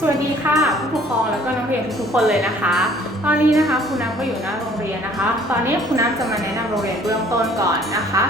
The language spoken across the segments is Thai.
สวัสดีค่ะผู้ปกครองแล้วก็นักเรียนทุกๆคนเลยนะคะ ตอนนี้นะคะคุณน้ำก็อยู่หน้าโรงเรียนนะคะ ตอนนี้คุณน้ำจะมาแนะนำโรงเรียนเบื้องต้นก่อนนะคะ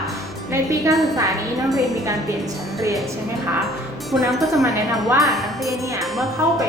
ในปีการศึกษานี้นักเรียนมีการเปลี่ยนชั้นเรียนใช่ไหมคะคุณน้ำก็จะมาแนะนำว่านักเรียนเนี่ยเมื่อเข้าไป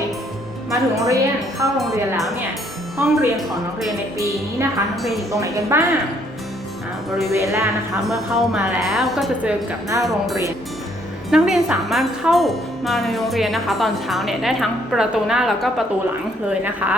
มาถึงโรงเรียนเข้าโรงเรียนแล้วเนี่ยห้องเรียนของนักเรียนในปีนี้นะคะนักเรียนอยู่ตรงไหนกันบ้างบริเวณแรกนะคะ เมื่อเข้ามาแล้วก็จะเจอกับหน้าโรงเรียน นักเรียนสามารถเข้า มาในโรงเรียนนะคะ ตอนเช้าเนี่ยได้ทั้งประตูหน้าแล้วก็ประตูหลังเลยนะคะ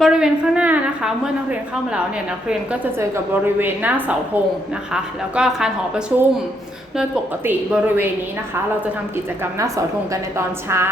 บริเวณข้างหน้านะคะ เมื่อนักเรียนเข้ามาแล้วเนี่ยนักเรียนก็จะเจอกับบริเวณหน้าเสาธงนะคะ แล้วก็อาคารหอประชุมโดยปกติบริเวณนี้นะคะ เราจะทำกิจกรรมหน้าเสาธงกันในตอนเช้า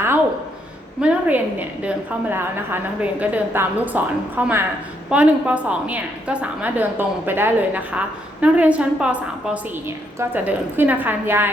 เมื่อนักเรียนเนี่ยเดินเข้ามาแล้วนะคะ นักเรียนก็เดินตามลูกศรเข้ามาป .1 ป .2 เนี่ยก็สามารถเดินตรงไปได้เลยนะคะ นักเรียนชั้นป .3 ป .4 เนี่ยก็จะเดินขึ้นอาคารใหญ่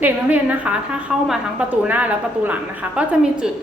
เด็กนักเรียนนะคะ ถ้าเข้ามาทั้งประตูหน้าและประตูหลังนะคะ ก็จะมีจุด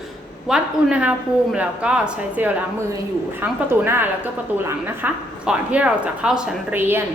วัดอุณหภูมิ แล้วก็ใช้เจลล้างมืออยู่ทั้งประตูหน้าแล้วก็ประตูหลังนะคะ ก่อนที่เราจะเข้าชั้นเรียน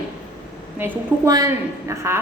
ในทุกๆวันนะคะ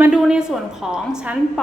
มาดูในส่วนของชั้นป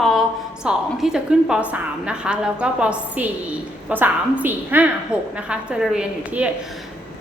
.2 ที่จะขึ้นป .3 นะคะ แล้วก็ป .4 ป .3 4 5 6 นะคะ จะเรียนอยู่ที่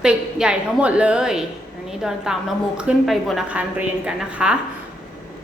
ตึกใหญ่ทั้งหมดเลย อันนี้ดินตามน้องมูขึ้นไปบนอาคารเรียนกันนะคะ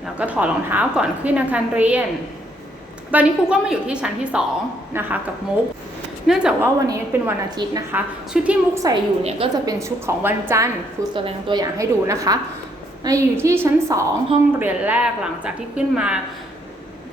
แล้วก็ถอดรองเท้าก่อนขึ้นอาคารเรียน ตอนนี้ครูก็มาอยู่ที่ชั้นที่2นะคะกับมุก เนื่องจากว่าวันนี้เป็นวันอาทิตย์นะคะ ชุดที่มุกใส่อยู่เนี่ยก็จะเป็นชุดของวันจันทร์ครูแสดงตัวอย่างให้ดูนะคะอยู่ที่ชั้น 2 ห้องเรียนแรกหลังจากที่ขึ้นมา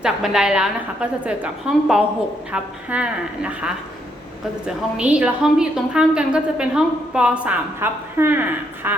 จากบันไดแล้วนะคะ ก็จะเจอกับห้องป .6 ทับ5นะคะ ก็จะเจอห้องนี้แล้วห้องที่อยู่ตรงข้ามกันก็จะเป็นห้องป .3 ทับ5ค่ะ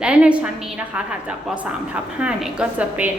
และในชั้นนี้นะคะถัดจากป .3 ทับ5เนี่ยก็จะเป็น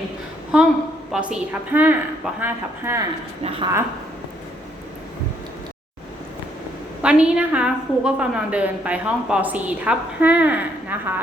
ห้องป .4 ทับ5ป .5 ทับ5นะคะตอนนี้นะคะครูก็กำลังเดินไปห้องป .4 ทับ5นะคะ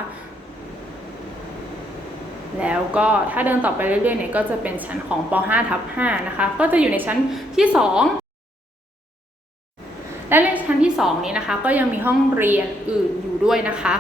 แล้วก็ถ้าเดินต่อไปเรื่อยๆเนี่ยก็จะเป็นชั้นของป .5 ทับ5นะคะ ก็จะอยู่ในชั้นที่ 2และในชั้นที่ 2 นี้นะคะ ก็ยังมีห้องเรียนอื่นอยู่ด้วยนะคะ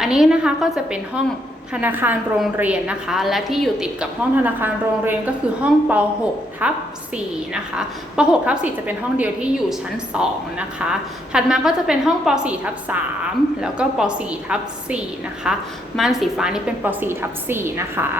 อันนี้นะคะก็จะเป็นห้องธนาคารโรงเรียนนะคะ และที่อยู่ติดกับห้องธนาคารโรงเรียนก็คือห้องป .6 ทับ4นะคะป .6 ทับ4จะเป็นห้องเดียวที่อยู่ชั้น 2 นะคะ ถัดมาก็จะเป็นห้องป .4 ทับ3แล้วก็ป .4 ทับ4นะคะม่านสีฟ้านี่เป็นป .4 ทับ4นะคะ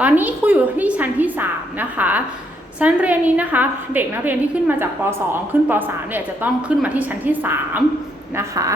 ตอนนี้ครูอยู่ที่ชั้นที่ 3 นะคะชั้นเรียนนี้นะคะ เด็กนักเรียนที่ขึ้นมาจากป .2 ขึ้นป .3 เนี่ยจะต้องขึ้นมาที่ชั้นที่ 3 นะคะ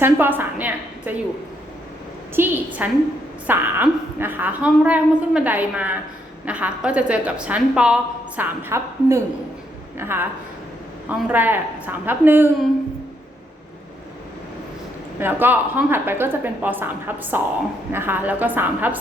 ชั้นป .3 เนี่ยจะอยู่ที่ชั้น3นะคะ ห้องแรกเมื่อขึ้นบันไดมานะคะ ก็จะเจอกับชั้นป .3 ทับ1นะคะ ห้องแรก3ทับ1แล้วก็ห้องถัดไปก็จะเป็นป .3 ทับ2นะคะ แล้วก็3ทับ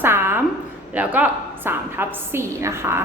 3แล้วก็3ทับ4นะคะ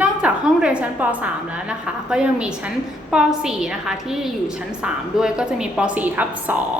นอก จากห้องเรียนชั้นป .3 แล้วนะคะ ก็ยังมีชั้นป .4 นะคะ ที่อยู่ชั้น 3 ด้วยก็จะมีป .4 ทับ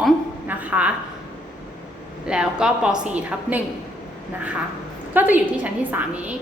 2นะคะ แล้วก็ป .4 ทับ1นะคะ ก็จะอยู่ที่ชั้นที่ 3 นี้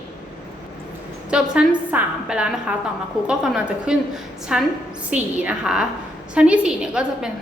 จบชั้น 3 ไปแล้วนะคะ ต่อมาครูก็กำลังจะขึ้นชั้น 4 นะคะ ชั้นที่ 4 เนี่ยก็จะเป็น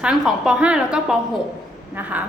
ชั้นของป .5 แล้วก็ป .6 นะคะ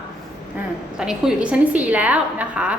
อตอนนี้ครูอยู่ที่ชั้นที่ 4 แล้วนะคะ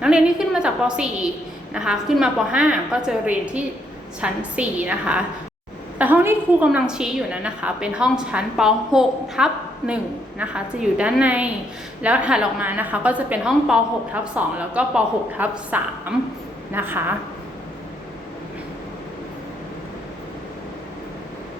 นักเรียนที่ขึ้นมาจากป .4 นะคะ ขึ้นมาป .5 ก็จะเรียนที่ชั้น 4 นะคะ แต่ห้องที่ครูกำลังชี้อยู่นั้นนะคะ เป็นห้องชั้นป .6 ทับ1นะคะ จะอยู่ด้านใน แล้วถัดออกมานะคะ ก็จะเป็นห้องป .6 ทับ2แล้วก็ป .6 ทับ3นะคะ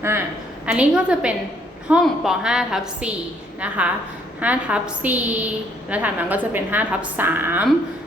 อ่าอันนี้ก็จะเป็นห้องป .5 ทับ4นะคะ5ทับ4แล้วถัดมาก็จะเป็น5ทับ3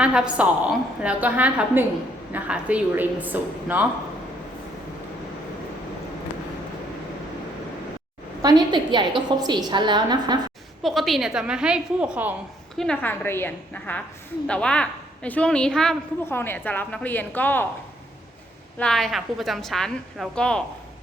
5ทับ2แล้วก็5ทับ1นะคะ จะอยู่ริมสุดเนาะ ตอนนี้ตึกใหญ่ก็ครบ 4 ชั้นแล้วนะคะ ปกติเนี่ยจะไม่ให้ผู้ปกครองขึ้นอาคารเรียนนะคะ แต่ว่าในช่วงนี้ถ้าผู้ปกครองเนี่ยจะรับนักเรียนก็ไลน์หาครูประจำชั้น แล้วก็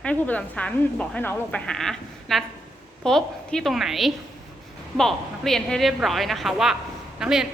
ให้ครูประจำชั้น บอกให้น้องลงไปหา นัดพบที่ตรงไหนบอกนักเรียนให้เรียบร้อยนะคะว่านักเรียน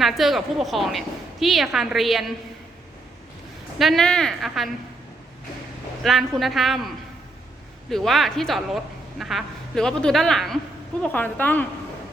นัดเจอกับผู้ปกครองเนี่ยที่อาคารเรียน ด้านหน้าอาคารลานคุณธรรม หรือว่าที่จอดรถนะคะ หรือว่าประตูด้านหลัง ผู้ปกครองจะต้อง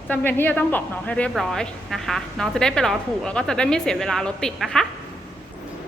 จำเป็นที่จะต้องบอกน้องให้เรียบร้อยนะคะ น้องจะได้ไปรอถูกแล้วก็จะได้ไม่เสียเวลารถติดนะคะ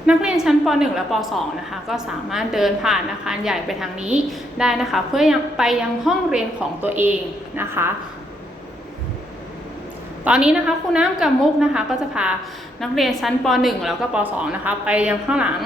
นักเรียนชั้นป .1 และป .2 นะคะ ก็สามารถเดินผ่านอาคารใหญ่ไปทางนี้ได้นะคะ เพื่อยังไปยังห้องเรียนของตัวเองนะคะ ตอนนี้นะคะครูน้ำกับมุกนะคะก็จะพานักเรียนชั้นป .1 แล้วก็ป .2 นะคะไปยังข้างหลัง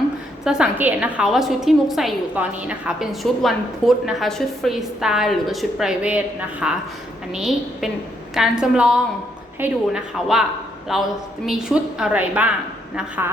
จะสังเกตนะคะว่าชุดที่มุกใส่อยู่ตอนนี้นะคะ เป็นชุดวันพุธนะคะ ชุดฟรีสไตล์หรือว่าชุดไพรเวทนะคะ อันนี้เป็นการจำลองให้ดูนะคะว่าเรามีชุดอะไรบ้างนะคะ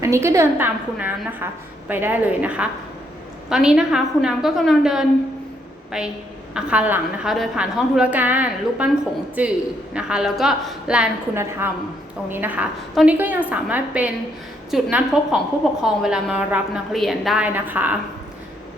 อันนี้ก็เดินตามครูน้ำนะคะไปได้เลยนะคะ ตอนนี้นะคะครูน้ำก็กำลังเดินไป อาคารหลังนะคะ โดยผ่านห้องธุรการรูปปั้นขงจื่อนะคะ แล้วก็ลานคุณธรรมตรงนี้นะคะ ตรงนี้ก็ยังสามารถเป็นจุดนัดพบของผู้ปกครองเวลามารับนักเรียนได้นะคะ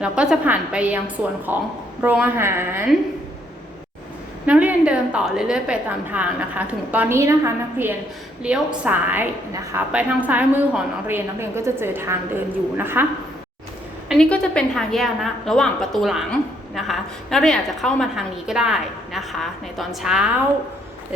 แล้วก็จะผ่านไปยังส่วนของโรงอาหาร นักเรียนเดินต่อเรื่อยๆไปตามทางนะคะ ถึงตอนนี้นะคะนักเรียนเลี้ยวซ้ายนะคะ ไปทางซ้ายมือของนักเรียนนักเรียนก็จะเจอทางเดินอยู่นะคะ อันนี้ก็จะเป็นทางแยกนะ ระหว่างประตูหลัง นะคะ นักเรียนอาจจะเข้ามาทางนี้ก็ได้นะคะ ในตอนเช้า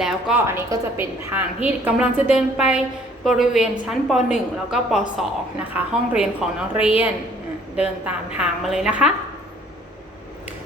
แล้วก็อันนี้ก็จะเป็นทางที่กำลังจะเดินไปบริเวณชั้นป .1 แล้วก็ป .2 นะคะ ห้องเรียนของนักเรียนเดินตามทางมาเลยนะคะ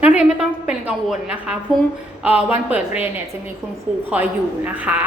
นักเรียนไม่ต้องเป็นกังวลนะคะพรุ่งวันเปิดเรียนเนี่ยจะมีคุณครูคอยอยู่นะคะ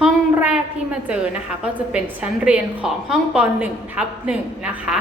ห้องแรกที่มาเจอนะคะ ก็จะเป็นชั้นเรียนของห้องป .1 ทับ1นะคะ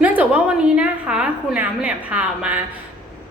เนื่องจากว่าวันนี้นะคะครูน้ำเนี่ยพามา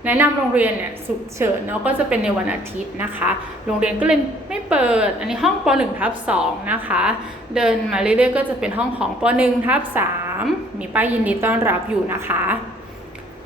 แนะนำโรงเรียนเนี่ยสุกเฉินเนาะก็จะเป็นในวันอาทิตย์นะคะ โรงเรียนก็เลยไม่เปิด อันนี้ห้องป .1 ทับ2นะคะ เดินมาเรื่อยๆก็จะเป็นห้องของป .1 ทับ3มีป้ายยินดีต้อนรับอยู่นะคะ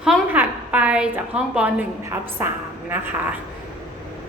ห้องถัดไปจากห้องป .1 ทับ3นะคะ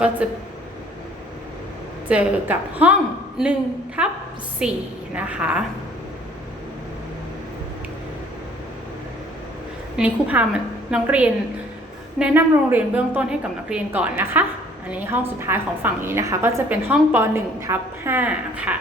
ก็จะเจอกับห้อง1ทับ4นะคะ อันนี้ครูพามานักเรียน แนะนำโรงเรียนเบื้องต้นให้กับนักเรียนก่อนนะคะ อันนี้ห้องสุดท้ายของฝั่งนี้นะคะ ก็จะเป็นห้องป .1 ทับ5ค่ะ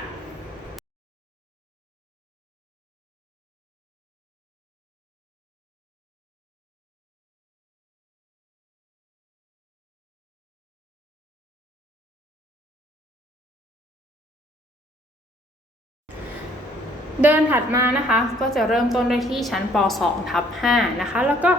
เดินถัดมานะคะก็จะเริ่มต้นด้วยที่ชั้นป .2 ทับ5นะคะ แล้วก็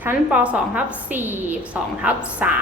ชั้นป .2 ทับ4 2ทับ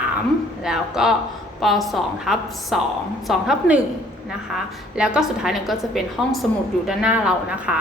3แล้วก็ป .2 ทับ2 2ทับ1นะคะ แล้วก็สุดท้ายหนึ่งก็จะเป็นห้องสมุดอยู่ด้านหน้าเรานะคะ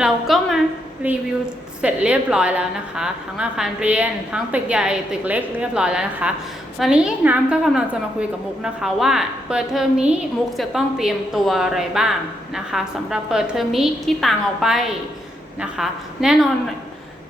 เราก็มา รีวิวเสร็จเรียบร้อยแล้วนะคะ ทั้งอาคารเรียน ทั้งตึกใหญ่ ตึกเล็กเรียบร้อยแล้วนะคะตอนนี้น้ำก็กำลังจะมาคุยกับมุกนะคะ ว่าเปิดเทอมนี้มุกจะต้องเตรียมตัวอะไรบ้างนะคะสำหรับเปิดเทอมนี้ที่ต่างออกไปนะคะ แน่นอน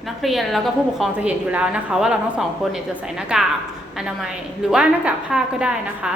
นักเรียนแล้วก็ผู้ปกครองจะเห็นอยู่แล้วนะคะ ว่าเราทั้งสองคนเนี่ยจะใส่หน้ากากอนามัย หรือว่าหน้ากากผ้าก็ได้นะคะ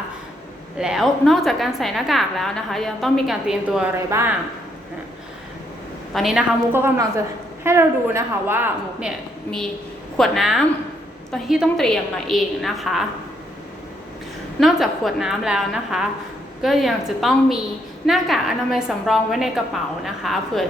แล้วนอกจากการใส่หน้ากากแล้วนะคะ ยังต้องมีการเตรียมตัวอะไรบ้างอะ ตอนนี้นะคะมุกก็กำลังจะให้เราดูนะคะว่ามุกเนี่ยมีขวดน้ำตอนที่ต้องเตรียมมาเองนะคะ นอกจากขวดน้ำแล้วนะคะ ก็ยังจะต้องมีหน้ากากอนามัยสำรองไว้ในกระเป๋านะคะเผื่อ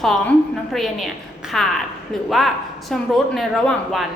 ของนักเรียนเนี่ยขาดหรือว่าชำรุดในระหว่างวัน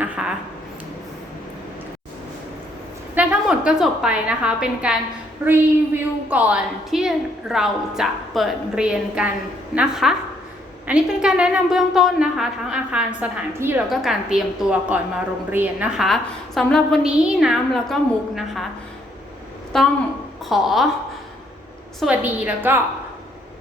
นะคะและทั้งหมดก็จบไปนะคะเป็นการ รีวิวก่อนที่เราจะเปิดเรียนกันนะคะ อันนี้เป็นการแนะนำเบื้องต้นนะคะ ทั้งอาคารสถานที่แล้วก็การเตรียมตัวก่อนมาโรงเรียนนะคะสำหรับวันนี้น้ำแล้วก็มุกนะคะ ต้องขอสวัสดีแล้วก็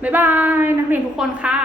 บ๊ายบาย นักเรียนทุกคนค่ะ